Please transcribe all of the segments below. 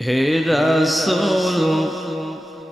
হে রসুল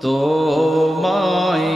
তোমায়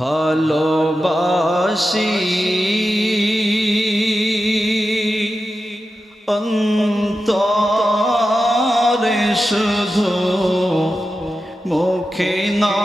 ভালোবাসি। অন্তরে শুধু মুখে নয়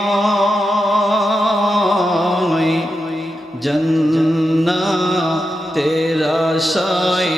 জন্না তেরা সাই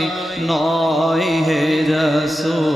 নয় হে রসুল।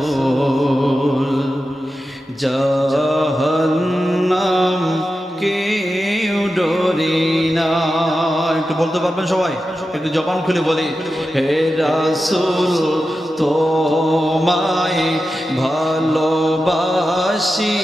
একটু বলতে পারবেন সবাই? একটু জবান খুলে বলি। হে রাসুল, তোমায় ভালোবাসি।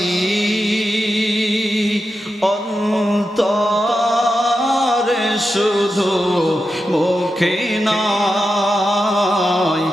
নয়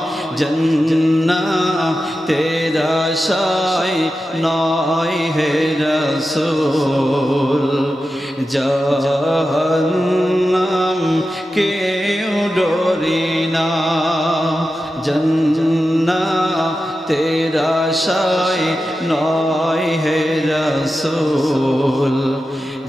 তেরা সাই নয় হে রসুল জাহান্নাম কেউ ডরি না। জন্না তেরা নয় হে রসুল।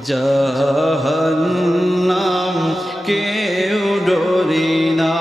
জাহান্নাম কেউ ডরি না।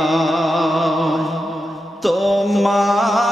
তোমার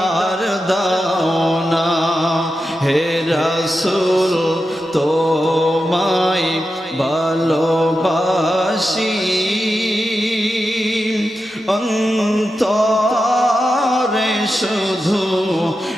অন্তরে শুধু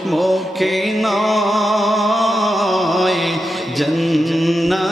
মুখে নয় জন্না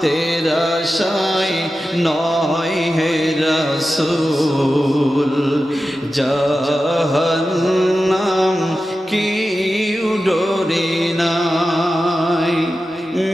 তেরা সাই নয় হে রসুল, জাহান্নাম কি ডরি নাই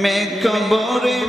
মে কবরে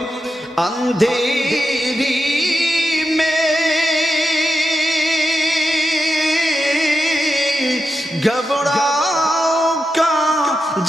घबराओ का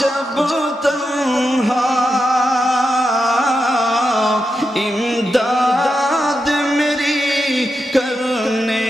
जब तन्हा इमदाद मेरी करने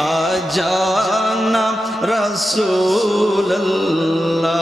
आ जाना रसूल अल्लाह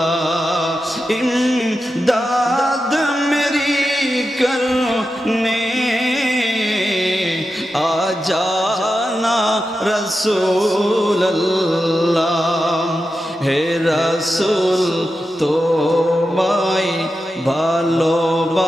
इमदाद मेरी करने आ जाना रसूल রসুল তোমায় ভালোবাসি।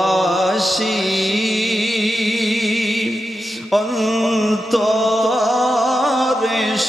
অন্তরে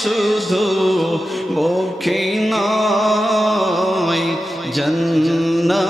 শুধু মুখে নয় জন্না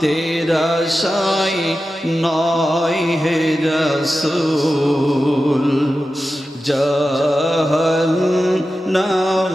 তেরা নয় হে রসুল। জহন নাম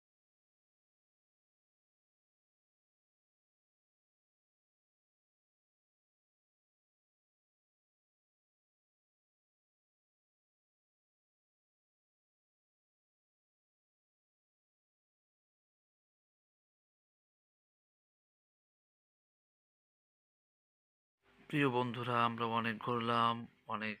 প্রিয় বন্ধুরা, আমরা অনেক ঘুরলাম, অনেক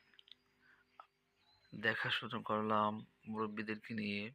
দেখাশোনা করলাম মুরব্বীদেরকে নিয়ে।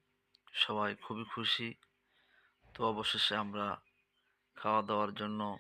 সবাই খুবই খুশি। তো অবশেষে আমরা খাওয়া দাওয়ার জন্য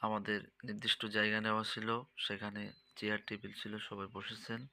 আমাদের নির্দিষ্ট জায়গা নেওয়া ছিল, সেখানে চেয়ার, টেবিল ছিল, সবাই বসেছেন।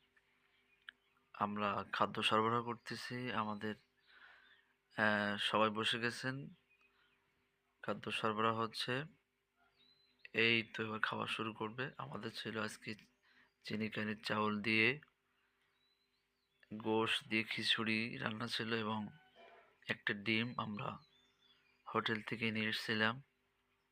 আমরা খাদ্য সরবরাহ করতেছি, আমাদের সবাই বসে গেছেন। খাদ্য সরবরাহ হচ্ছে। এই তো এবার খাওয়া শুরু করবে। আমাদের ছিল আজকে চিনি কানির চাউল দিয়ে, গোশ দিয়ে খিচুড়ি রান্না ছিল এবং একটা ডিম আমরা হোটেল থেকে নিয়ে এসেছিলাম,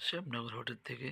শ্যামনগর হোটেল থেকে।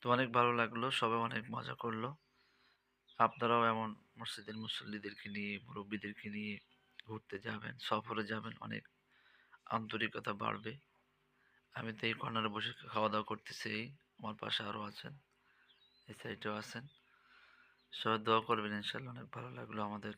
তো অনেক ভালো লাগল, সবাই অনেক মজা করল। আপনারাও এমন মসজিদের মুসল্লিদেরকে নিয়ে, মুরব্বীদেরকে নিয়ে ঘুরতে যাবেন, সফরে যাবেন, অনেক আন্তরিকতা বাড়বে। আমি তো এই কর্নারে বসে খাওয়া দাওয়া করতেছি। আমার পাশে আরও আছেন। এই সাইডেও আছেন। সবাই দোয়া করবেন ইনশাল্লাহ অনেক ভালো লাগল আমাদের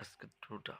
আজকের ট্যুরটা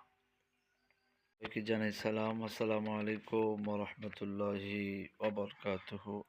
কি জানাই সালাম। আসসালামু আলাইকুম রহমতুল্লাহি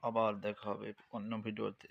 আবার দেখা হবে অন্য ভিডিওতে